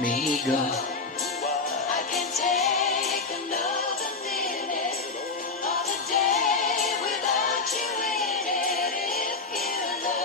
me go.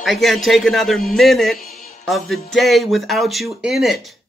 I can't take another minute of the day without you in it.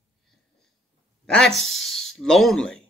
That's lonely.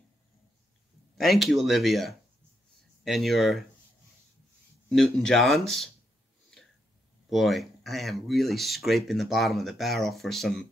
Thank you, Olivia, and your Newton Johns. Boy, I am really scraping the bottom of the barrel for some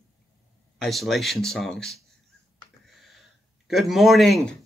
isolation songs. Good morning.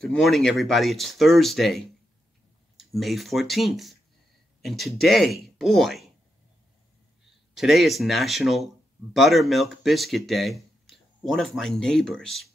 Good morning, everybody. It's Thursday, May 14th. And today, boy, Today is National Buttermilk Biscuit Day. One of my neighbors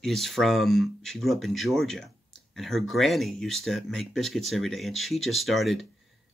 is from, she grew up in Georgia, and her granny used to make biscuits every day, and she just started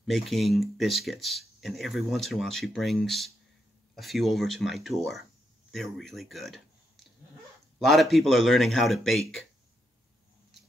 making biscuits. And every once in a while, she brings a few over to my door. They're really good. A lot of people are learning how to bake.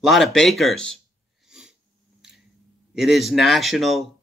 A lot of bakers. It is National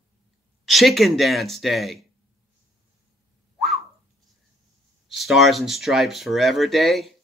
Chicken Dance Day. Stars and Stripes Forever Day.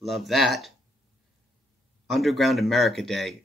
Love that. Underground America Day.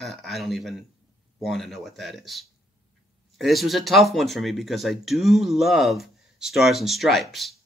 I don't even want to know what that is. This was a tough one for me because I do love Stars and Stripes,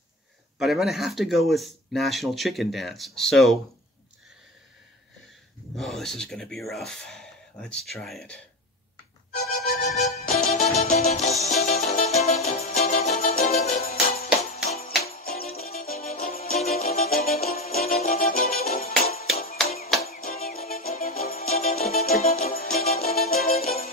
but I'm going to have to go with National Chicken Dance. So, oh, this is going to be rough. Let's try it.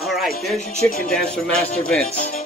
All right, there's your chicken dance from Master Vince.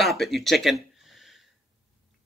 Stop it, you chicken.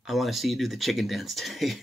I want to see you do the chicken dance today.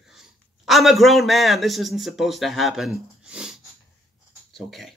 I'm a grown man. This isn't supposed to happen. It's okay.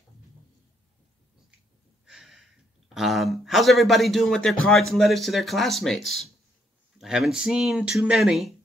Um, how's everybody doing with their cards and letters to their classmates? I haven't seen too many.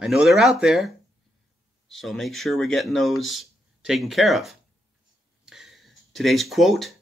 I know they're out there. So make sure we're getting those taken care of. Today's quote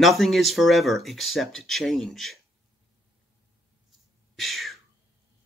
Nothing is forever except change.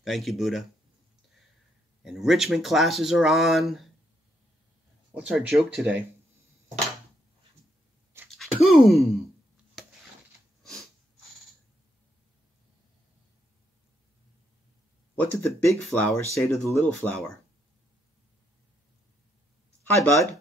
Thank you, Buddha. Enrichment classes are on. What's our joke today? Boom! What did the big flower say to the little flower? Hi, bud.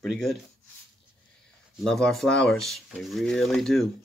Pretty good. Love our flowers. We really do.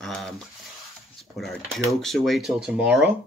Um, let's put our jokes away till tomorrow.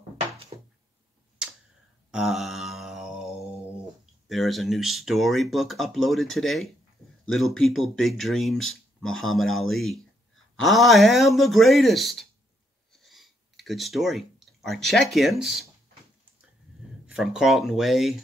Uh, there is a new storybook uploaded today. Little People, Big Dreams, Muhammad Ali. I am the greatest. Good story. Our check ins from Carlton Way.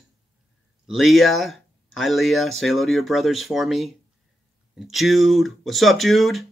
Leah Hi, Leah. Say hello to your brothers for me. And Jude. What's up, Jude? You're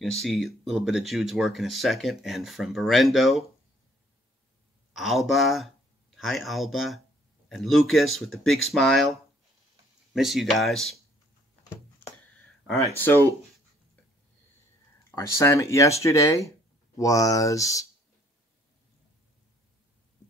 going to see a little bit of Jude's work in a second. And from Berendo, Alba. Hi, Alba. And Lucas with the big smile. Miss you guys. All right, so our assignment yesterday was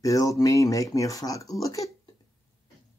build me, make me a frog. Look at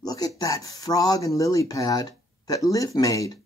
Look at that frog and lily pad that Liv made.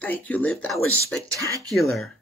Thank you, Liv. That was spectacular.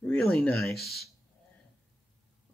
Really nice.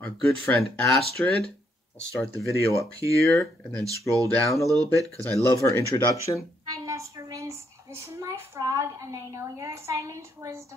Our good friend Astrid. I'll start the video up here and then scroll down a little bit because I love her introduction. Hi, Master Vince. This is my frog, and I know your assignment was to,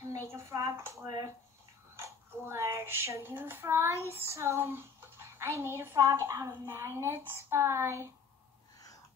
to make a frog or, or show you a frog. So I made a frog out of magnets by...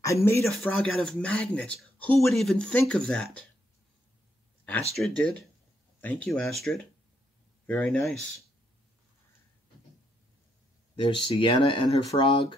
I made a frog out of magnets. Who would even think of that? Astrid did. Thank you, Astrid. Very nice. There's Sienna and her frog.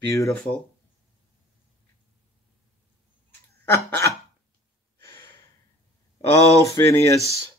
Beautiful. oh, Phineas.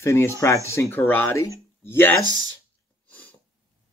Phineas practicing karate. Yes.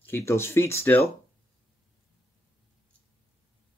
Keep those feet still.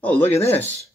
Oh, look at this.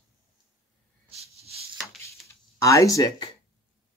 Isaac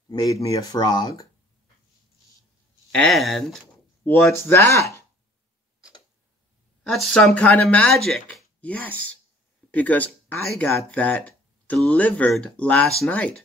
made me a frog. And what's that? That's some kind of magic. Yes, because I got that delivered last night.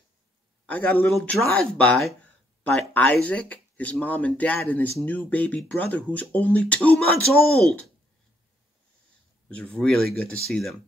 I got a little drive by by Isaac, his mom and dad, and his new baby brother who's only two months old. It was really good to see them.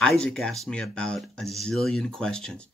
Isaac asked me about a zillion questions.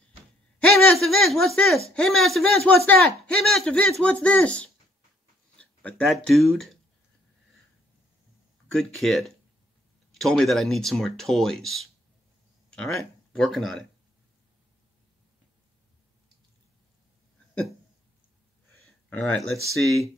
Hey, Master Vince, what's this? Hey, Master Vince, what's that? Hey, Master Vince, what's this? But that dude, good kid, told me that I need some more toys. All right, working on it. All right, let's see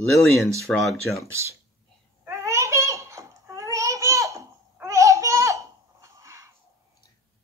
Lillian's frog jumps.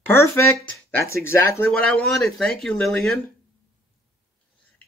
Perfect. That's exactly what I wanted. Thank you, Lillian.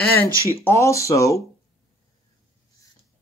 And she also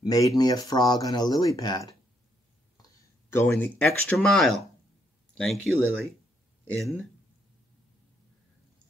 made me a frog on a lily pad, going the extra mile. Thank you, Lily. In.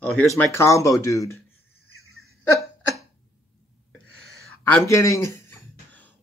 Oh, here's my combo, dude. I'm getting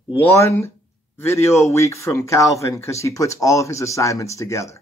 one video a week from Calvin because he puts all of his assignments together.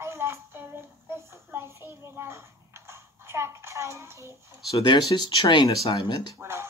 I Master Vince. This is my favorite um, track timetable. So there's his train assignment. What else?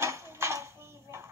And this is my favorite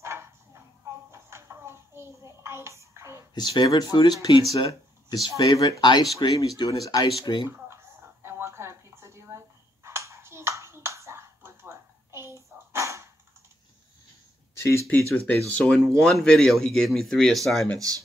sausage. And this is my favorite ice cream. His favorite food is pizza. His favorite ice cream. He's doing his ice cream. And what kind of pizza do you like? Cheese pizza. With what? Basil. Cheese pizza with basil. So in one video, he gave me three assignments.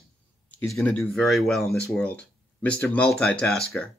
He's going to do very well in this world. Mr. Multitasker.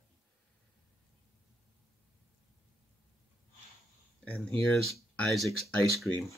And here's Isaac's ice cream.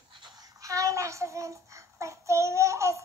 Hi, Master Vince. My favorite is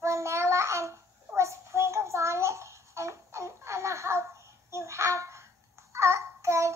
vanilla and with sprinkles on it. And, and, and I hope you have a good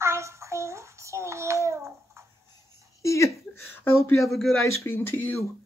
ice cream to you. Yeah, I hope you have a good ice cream to you.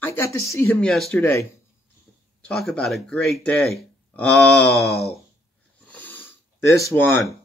I got to see him yesterday. Talk about a great day. Oh, this one.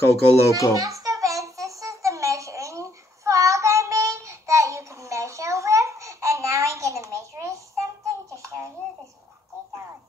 Coco Loco. Hi, Master Vince. This is the measuring frog I made that you can measure with. And now I'm going to measure something to show you. This is what they done.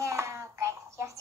Now, good.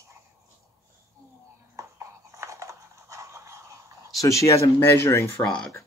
So she has a measuring frog.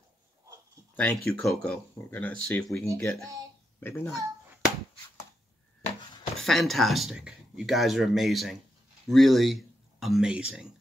Thank you, Coco. We're going to see if we can get. Maybe not. Fantastic. You guys are amazing. Really amazing.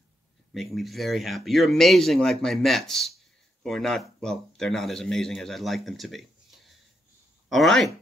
Making me very happy. You're amazing like my Mets, who are not, well, they're not as amazing as I'd like them to be. All right.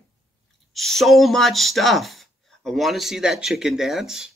So much stuff. I want to see that chicken dance.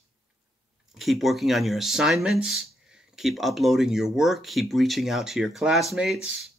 Keep working on your assignments. Keep uploading your work. Keep reaching out to your classmates.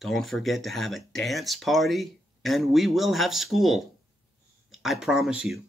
Don't forget to have a dance party, and we will have school. I promise you.